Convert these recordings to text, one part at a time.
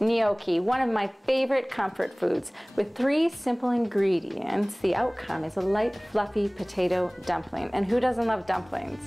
Gnocchi, one of my favorite comfort foods. With three simple ingredients, the outcome is a light, fluffy potato dumpling. And who doesn't love dumplings?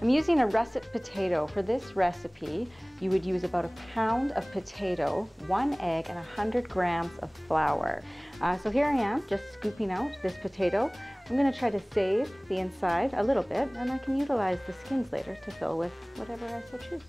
I'm using a russet potato. For this recipe, you would use about a pound of potato, one egg, and 100 grams of flour. Uh, so here I am, just scooping out this potato. I'm gonna try to save the inside a little bit, and I can utilize the skins later to fill with whatever I so choose.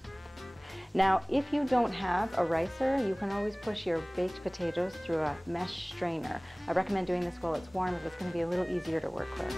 Now, if you don't have a ricer, you can always push your baked potatoes through a mesh strainer. I recommend doing this while it's warm if it's going to be a little easier to work with.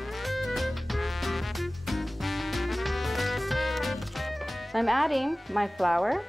So I'm adding my flour.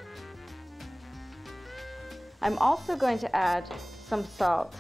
I'm also going to add some salt.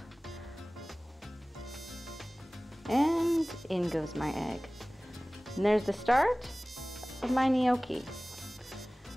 And in goes my egg. And there's the start of my gnocchi.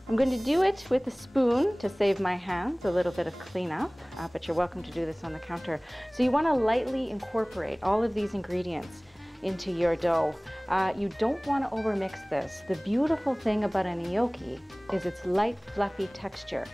I'm going to do it with a spoon to save my hands, a little bit of cleanup, uh, but you're welcome to do this on the counter. So you want to lightly incorporate all of these ingredients into your dough. Uh, you don't want to overmix this. The beautiful thing about a gnocchi is its light, fluffy texture,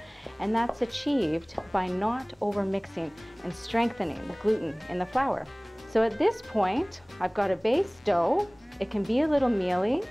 and that's achieved by not overmixing and strengthening the gluten in the flour. So at this point, I've got a base dough. It can be a little mealy.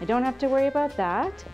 I don't have to worry about that.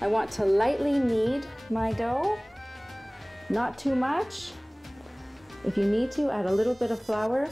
I want to lightly knead my dough, not too much. If you need to, add a little bit of flour,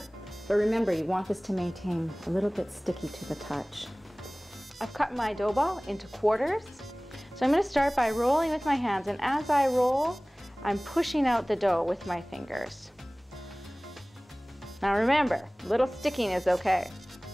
but remember, you want this to maintain a little bit sticky to the touch. I've cut my dough ball into quarters. So I'm gonna start by rolling with my hands, and as I roll, I'm pushing out the dough with my fingers. Now remember, a little sticking is okay.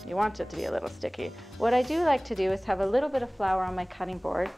You want it to be a little sticky. What I do like to do is have a little bit of flour on my cutting board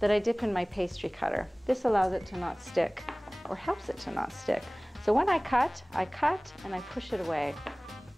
that I dip in my pastry cutter. This allows it to not stick or helps it to not stick. So when I cut, I cut and I push it away.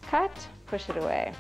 Cut, push it away.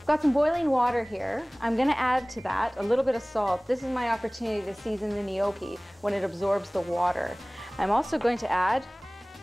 I've got some boiling water here. I'm gonna add to that a little bit of salt. This is my opportunity to season the gnocchi when it absorbs the water. I'm also going to add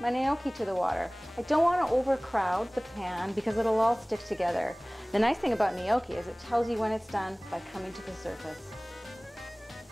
my gnocchi to the water. I don't want to overcrowd the pan because it'll all stick together. The nice thing about gnocchi is it tells you when it's done by coming to the surface.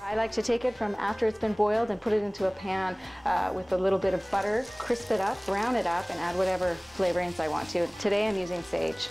I like to take it from after it's been boiled and put it into a pan uh, with a little bit of butter, crisp it up, brown it up, and add whatever flavorings I want to. Today I'm using sage.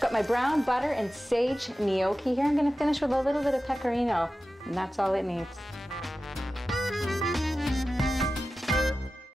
Got my brown butter and sage gnocchi here. I'm gonna finish with a little bit of pecorino, and that's all it needs.